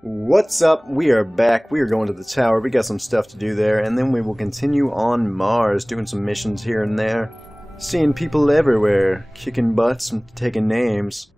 What's up? We are back. We are going to the tower. We got some stuff to do there, and then we will continue on Mars, doing some missions here and there. Seeing people everywhere, kicking butts and taking names,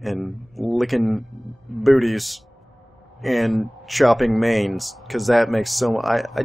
and licking booties, and chopping mains, because that makes so I, I,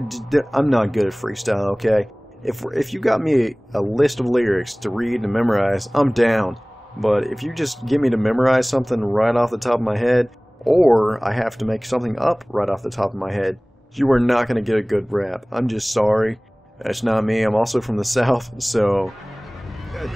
I'm not good at freestyle, okay? If, if you got me a list of lyrics to read and memorize, I'm down. But if you just get me to memorize something right off the top of my head, or I have to make something up right off the top of my head, you are not going to get a good rap. I'm just sorry. That's not me. I'm also from the South, so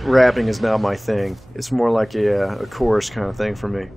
rapping is not my thing. It's more like a, a chorus kind of thing for me.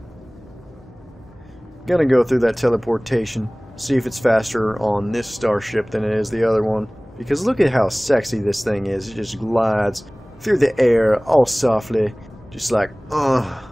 Gonna go through that teleportation, see if it's faster on this starship than it is the other one. Because look at how sexy this thing is. It just glides through the air all softly. Just like, uh,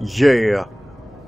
yeah,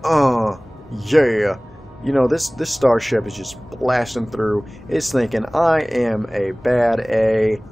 uh, yeah. You know, this, this starship is just blasting through. It's thinking, I am a bad A,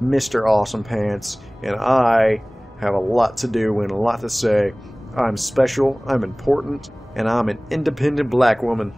Mr. Awesome Pants, and I have a lot to do and a lot to say. I'm special, I'm important, and I'm an independent black woman.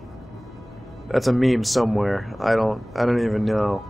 That's a meme somewhere. I don't I don't even know.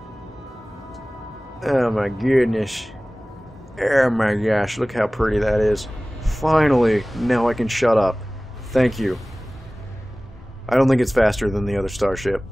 Oh my goodness. Oh my gosh, look how pretty that is. Finally, now I can shut up. Thank you. I don't think it's faster than the other starship.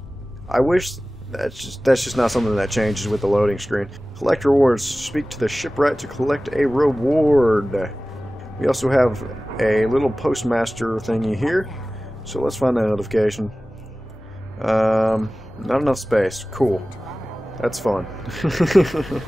I wish that's just that's just not something that changes with the loading screen. Collect rewards. Speak to the shipwright to collect a reward. We also have a little postmaster thingy here. So let's find that notification. Um, not enough space. Cool. That's fun.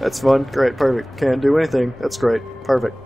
That's fun. Great. Perfect. Can't do anything. That's great. Perfect.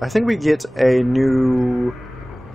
I think we get a new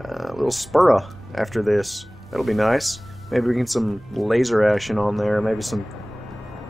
uh, little Sparrow after this. That'll be nice. Maybe we can get some laser action on there. Maybe some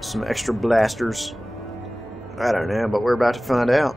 some extra blasters. I don't know, but we're about to find out.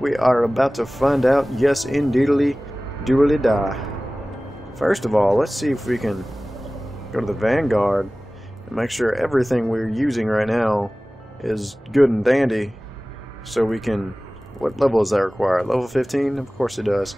We are about to find out. Yes, indeedly, doodly die. First of all, let's see if we can go to the Vanguard and make sure everything we're using right now is good and dandy so we can what level does that require? Level 15? Of course it does.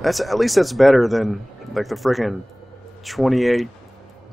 That's At least that's better than like the freaking 28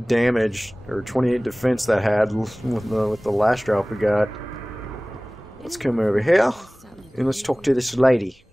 damage or 28 defense that had with the, with the last drop we got. Let's come over here and let's talk to this lady.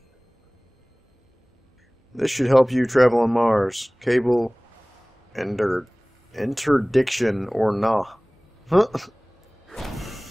This should help you travel on Mars. Cable inter interdiction or nah. Huh?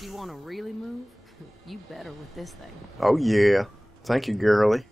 You want to really move? You better with this thing. Oh yeah. Thank you, girly.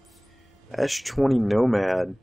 S20 Nomad.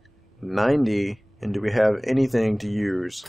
90. And do we have anything to use?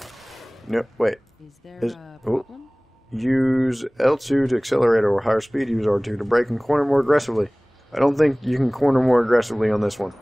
No, wait. Is there Is- a oh. problem? Use L2 to accelerate or higher speed. Use R2 to brake and corner more aggressively. I don't think you can corner more aggressively on this one.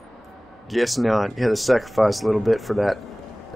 Guess not. You had to sacrifice a little bit for that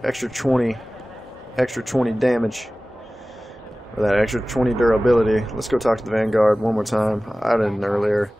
extra 20, extra 20 damage. Or that extra 20 durability. Let's go talk to the Vanguard one more time. I didn't earlier.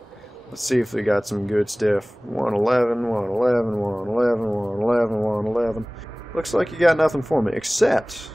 Let's see if they got some good stuff. 111, 111, 111, 111, 111. Looks like you got nothing for me, except...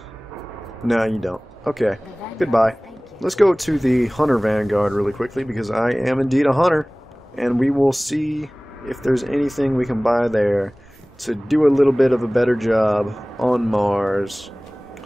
No, you don't. Okay. Goodbye. Let's go to the Hunter Vanguard really quickly because I am indeed a hunter. And we will see if there's anything we can buy there to do a little bit of a better job on Mars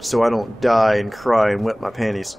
so I don't die and cry and wet my panties.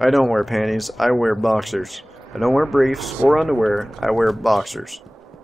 I don't wear panties, I wear boxers. I don't wear briefs or underwear, I wear boxers.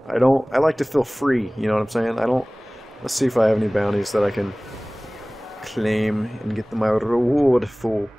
I don't, I like to feel free, you know what I'm saying? I don't, let's see if I have any bounties that I can claim and get my reward for.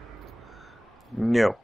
No.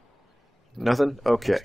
Nothing? Okay.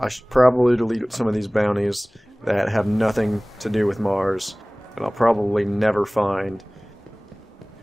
I should probably delete some of these bounties that have nothing to do with Mars, and I'll probably never find.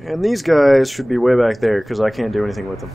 And these guys should be way back there, because I can't do anything with them.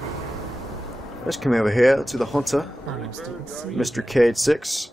Let's come over here to the Hunter, Almost didn't see. Mr. Cayde 6,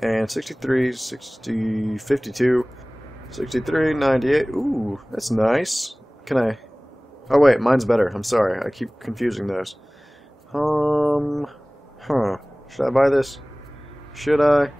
and 63, 60, 52, 63, 98. Ooh, that's nice. Can I... Oh wait, mine's better. I'm sorry. I keep confusing those. Um, huh. Should I buy this? Should I?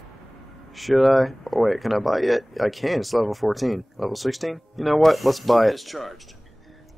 Should I? Oh wait, can I buy it? I can. It's level 14. Level 16? You know what? Let's buy it. Discharged.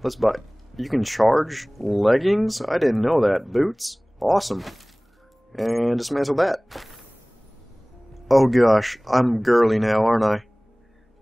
Let's buy. You can charge leggings? I didn't know that. Boots? Awesome. And dismantle that. Oh gosh, I'm girly now, aren't I?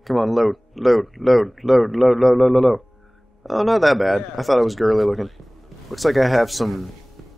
Come on, load, load, load, load, load, load, load, load, load. Oh, not that bad. I thought I was girly looking. Looks like I have some...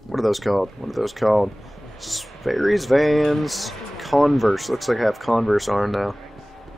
What are those called? What are those called? Sperry's Vans Converse. Looks like I have Converse on now.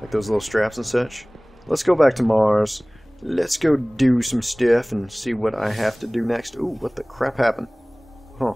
Like those little straps and such. Let's go back to Mars. Let's go do some stuff and see what I have to do next. Ooh, what the crap happened? Huh.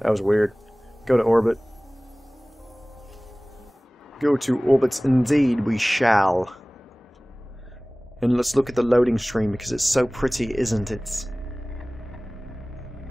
That was weird. Go to orbit. Go to orbits indeed we shall. And let's look at the loading screen because it's so pretty, isn't it?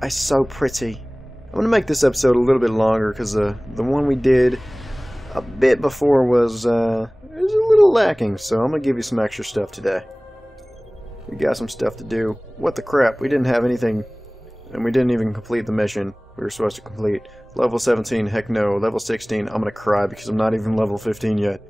It's so pretty. I'm going to make this episode a little bit longer because uh, the one we did a bit before was, uh, was a little lacking, so I'm going to give you some extra stuff today. We got some stuff to do. What the crap, we didn't have anything, and we didn't even complete the mission we were supposed to complete. Level 17, heck no. Level 16, I'm to cry because I'm not even level 15 yet.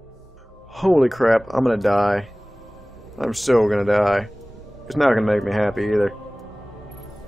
Holy crap, I'm to die. I'm so to die. It's not to make me happy either.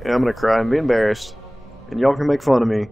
And I'm to cry and be embarrassed and y'all can make fun of me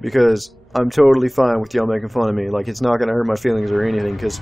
because I'm totally fine with y'all making fun of me. Like it's not gonna hurt my feelings or anything because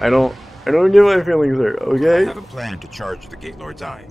I don't I don't get my feelings hurt. Okay. I have a plan to charge the Gate Lord's Eye.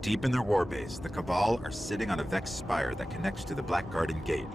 Deep in their warbase, the Cabal are sitting on a Vex spire that connects to the Black Garden Gate.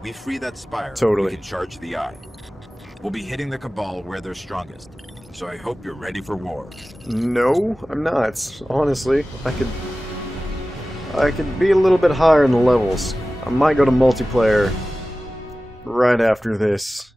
We free that spire, totally. we can charge the Eye. We'll be hitting the Cabal where they're strongest. So I hope you're ready for war. No, I'm not. Honestly, I could I could be a little bit higher in the levels. I might go to multiplayer right after this.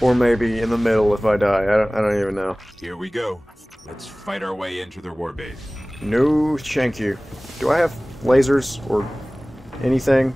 Or maybe in the middle if I die. I don't, I don't even know. Here we go. Let's fight our way into their warbase. No, thank you. Do I have lasers or anything?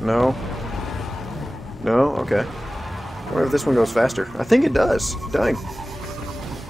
No? No? Okay. I wonder if this one goes faster. I think it does. Dang.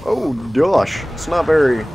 Oh, gosh. It's not very...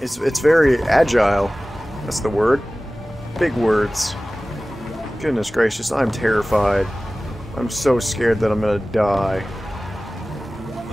It's, it's very agile. That's the word. Big words. Goodness gracious, I'm terrified. I'm so scared that I'm gonna die.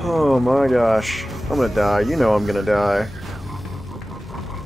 Oh my gosh. I'm gonna die. You know I'm gonna die.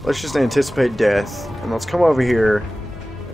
Let's just anticipate death. And let's come over here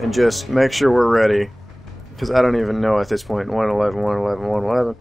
and just make sure we're ready. Because I don't even know at this point. 111, 111, 111.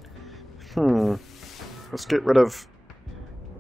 Hmm. Let's get rid of...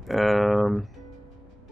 Um...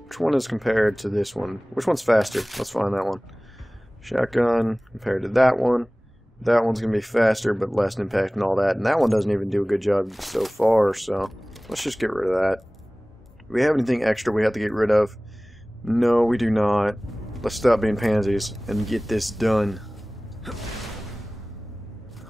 Which one is compared to this one? Which one's faster? Let's find that one. Shotgun compared to that one. That one's going to be faster, but less impact and all that. And that one doesn't even do a good job so far, so let's just get rid of that. Do we have anything extra we have to get rid of? No, we do not. Let's stop being pansies and get this done.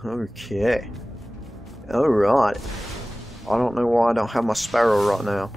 Okay. Alright. I don't know why I don't have my sparrow right now.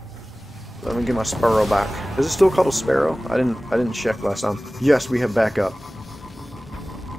Let me get my sparrow back. Is it still called a sparrow? I didn't I didn't check last time. Yes, we have backup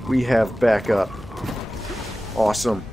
we have backup. Awesome.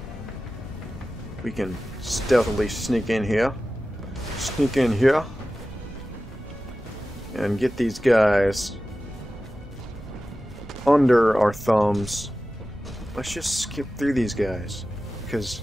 We can stealthily sneak in here. Sneak in here. And get these guys under our thumbs. Let's just skip through these guys. Because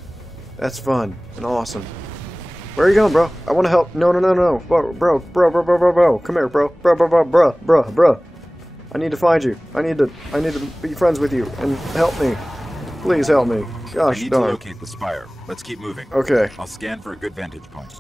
that's fun and awesome. Where are you going, bro? I want to help. No, no, no, no. Bro, bro, bro, bro, bro, bro. Come here, bro. Bro, bro, bro, bro, bro, bro. I need to find you. I need to I need to be friends with you and help me. Please help me. Gosh I need darn. to locate the spire. Let's keep moving. Okay. I'll scan for a good vantage point.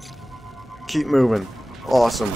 Keep moving. Awesome.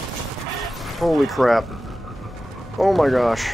Holy crap. Oh my gosh.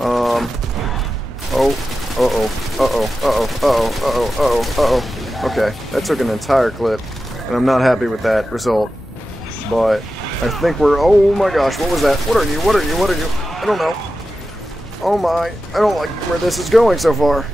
Um. Oh. Uh-oh. Uh-oh. Uh-oh. Uh-oh. Uh-oh. Uh-oh. Uh-oh. Okay. That took an entire clip. And I'm not happy with that result. But I think we're... Oh my gosh, what was that? What are you? What are you? What are you? I don't know. Oh my. I don't like where this is going so far.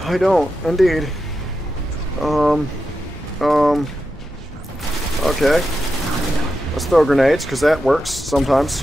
I don't, indeed. Um... Um... Okay. Let's throw grenades, because that works sometimes.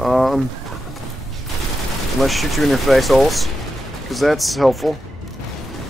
Um... Let's shoot you in your face holes, because that's helpful.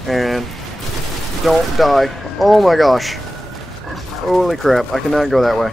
And... Don't die. Oh my gosh. Holy crap, I cannot go that way.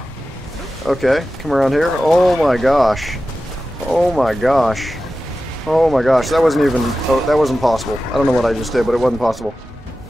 Okay, come around here. Oh my gosh. Oh my gosh. Oh my gosh, that wasn't even, oh, that wasn't possible. I don't know what I just did, but it wasn't possible.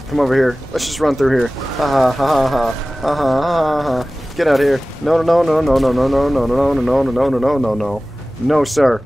Come over here. Let's just run through here. Ha ha ha ha ha ha ha ha. Get out of here. No no no no no no no no no no no no no no no no no. No sir.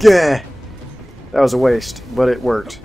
Yeah. That was a waste, but it worked.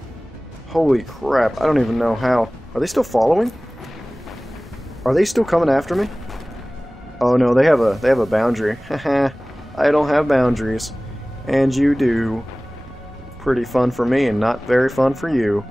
Holy crap, I don't even know how. Are they still following? Are they still coming after me? Oh no, they have a they have a boundary. I don't have boundaries. And you do. Pretty fun for me and not very fun for you.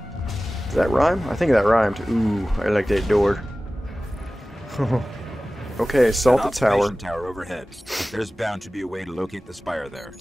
Does that rhyme? I think that rhymed. Ooh, I like that door. okay, assault the tower. tower overhead. There's bound to be a way to locate the spire there.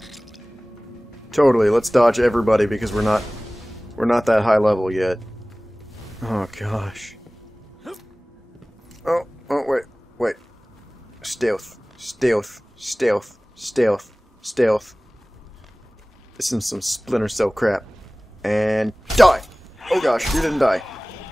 Totally. Let's dodge everybody because we're not we're not that high level yet. Oh gosh. Oh, oh wait, wait. Stealth, stealth, stealth, stealth, stealth. This is some Splinter Cell crap. And die. Oh gosh, you didn't die.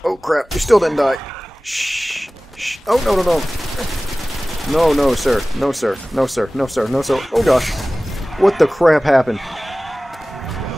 Oh crap, you still didn't die. Shh. Shh. Oh no no no. No no sir. No sir. No sir. No sir. No sir. Oh gosh. What the crap happened?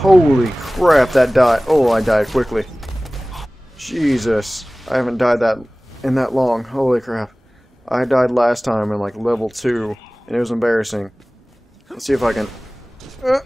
Holy crap, that died. Oh, I died quickly. Jesus. I haven't died that in that long. Holy crap. I died last time in like level 2, and it was embarrassing. Let's see if I can... Uh,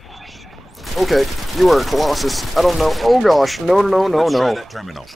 okay, you are a Colossus. I don't know. Oh gosh, no, no, no, no, Let's no. that terminal.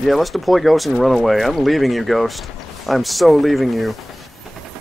Yeah, let's deploy Ghost and run away. I'm leaving you, Ghost. I'm so leaving you.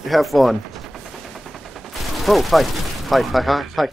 Have fun. Oh, hi. Hi, hi, hi, hi.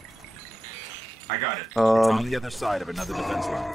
I got it. Um, it's on the other side of another defense line.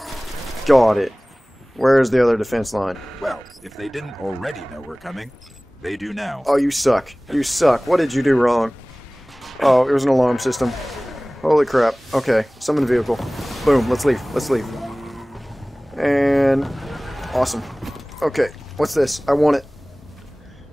Got it. Where's the other defense line? Well, if they didn't already know we're coming, they do now. Oh, you suck. You suck. What did you do wrong? Oh, it was an alarm system. Holy crap. Okay, summon the vehicle. Boom, let's leave. Let's leave. And... Awesome. Okay, what's this? I want it.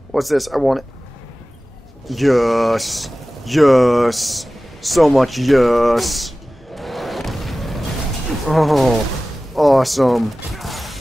What's this? I want it. Yes. Yes. So much yes. Oh, awesome.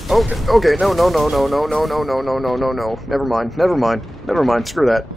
Okay, okay, no, no, no, no, no, no, no, no, no, no, no, no. Never mind, never mind, never mind. Screw that.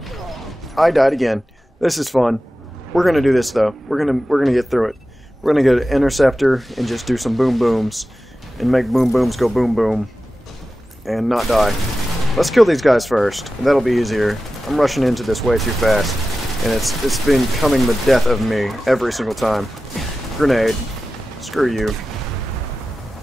I died again. This is fun. We're gonna do this though. We're gonna we're gonna get through it. We're gonna go an interceptor and just do some boom booms, and make boom booms go boom boom, and not die. Let's kill these guys first. That'll be easier. I'm rushing into this way too fast, and it's it's been coming the death of me every single time. Grenade. Screw you.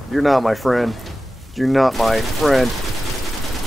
You're not my friend. You're not my friend.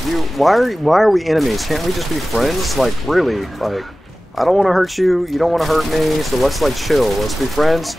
You. Why are why are we enemies? Can't we just be friends? Like really? Like I don't want to hurt you. You don't want to hurt me. So let's like chill. Let's be friends.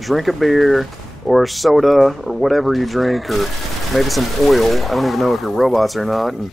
Drink a beer or soda or whatever you drink or maybe some oil. I don't even know if you're robots or not. And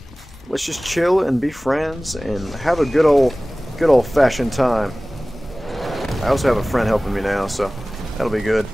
let's just chill and be friends and have a good old good old fashioned time. I also have a friend helping me now, so that'll be good.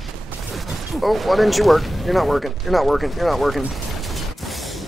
Oh, why didn't you work? You're not working. You're not working. You're not working.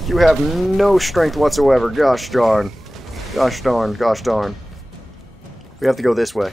You have no strength whatsoever. Gosh darn. Gosh darn. Gosh darn. We have to go this way.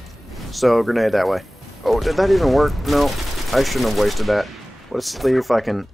So, grenade that way. Oh, did that even work? No. I shouldn't have wasted that. Let's see if I can...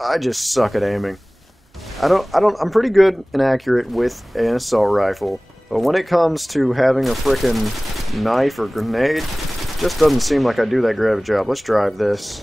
I just suck at aiming. I don't... I don't... I'm pretty good and accurate with an assault rifle. But when it comes to having a frickin' knife or grenade, just doesn't seem like I do that great of a job. Let's drive this.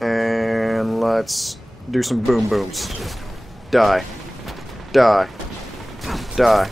And let's do some boom booms. Die. Die. Die.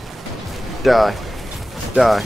Die. Die.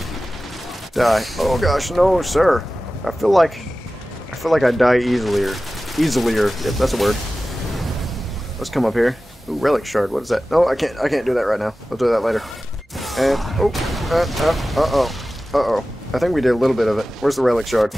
Die. Oh gosh, no, sir. I feel like I feel like I die easily or easilier, if that's a word. Let's come up here. Ooh, relic shard. What is that? No, I can't I can't do that right now. I'll do that later. And oh uh, uh, uh oh. Uh oh. I think we did a little bit of it. Where's the relic shard?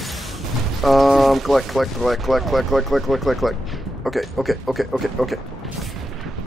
Um, collect, collect, collect, collect, collect, collect, collect, collect, collect, collect. Okay, okay, okay, okay, okay.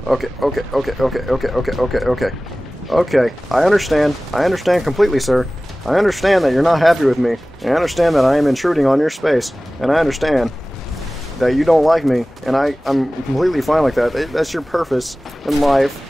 Okay, okay, okay, okay, okay, okay, okay, okay. Okay, I understand. I understand completely, sir. I understand that you're not happy with me. I understand that I am intruding on your space. And I understand that you don't like me. And I, I'm completely fine like that. That's your purpose in life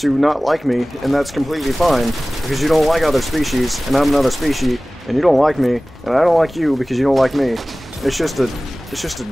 to not like me. And that's completely fine. Because you don't like other species. And I'm another species and you don't like me, and I don't like you because you don't like me. It's just a, it's just a,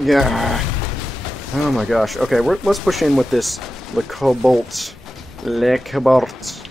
yeah. Oh my gosh. Okay, let's push in with this Le Cobalt, Le Cobalt,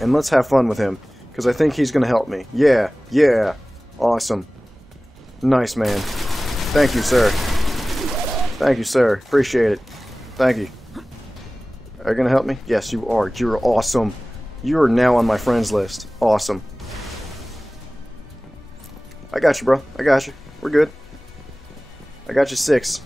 and let's have fun with him because I think he's gonna help me. Yeah, yeah, awesome, nice man. Thank you, sir. Thank you, sir. Appreciate it. Thank you. Are you gonna help me? Yes, you are. You're awesome. You are now on my friends list. Awesome. I got you, bro. I got you. We're good. I got you six.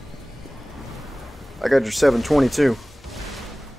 I got your 722.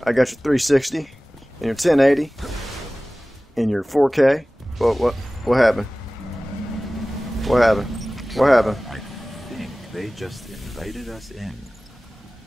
I got your 360 and your 1080 and your 4K. What what what happened? What happened? What happened? I think they just invited us in.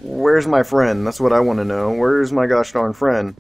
Where's my friend? That's what I want to know. Where's my gosh darn friend?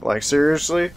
Like, seriously?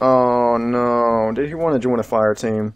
Oh, no. Did he want to join a fire team?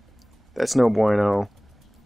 That's no bueno.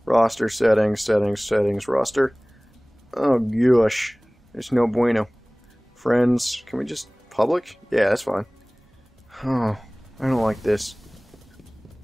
Roster settings, settings, settings, roster. Oh, gosh. It's no bueno. Friends, can we just public? Yeah, that's fine. Oh, I don't like this.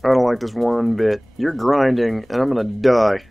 I don't like this one bit. You're grinding, and I'm gonna die.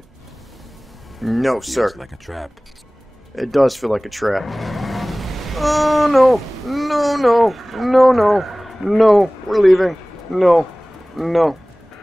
No, sir. Feels like a trap. It does feel like a trap. Oh, no. No, no. No, no. No. We're leaving. No. No.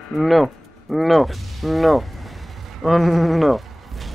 No. No. No. Oh, no.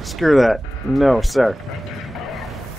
Screw that. No, sir.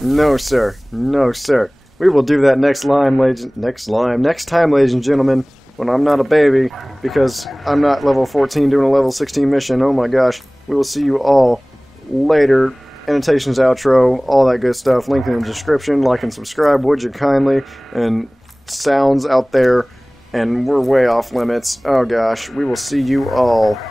No, sir. No, sir. We will do that next lime, ladies. Next lime. Next time, ladies and gentlemen, when I'm not a baby, because I'm not level 14 doing a level 16 mission. Oh my gosh. We will see you all later. Annotations, outro, all that good stuff. Link in the description. Like and subscribe, would you kindly? And sounds out there. And we're way off limits. Oh gosh. We will see you all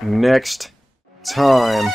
next time.